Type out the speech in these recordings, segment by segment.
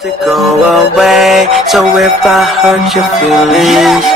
to go away. So if I hurt your feelings,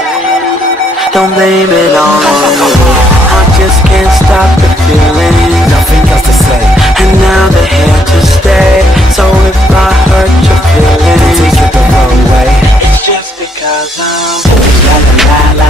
don't blame it on me. I just can't stop the feeling. Nothing else to say. And now they're here to stay. So if I hurt your Don't feelings, take it the wrong way. it's just because I'm la la la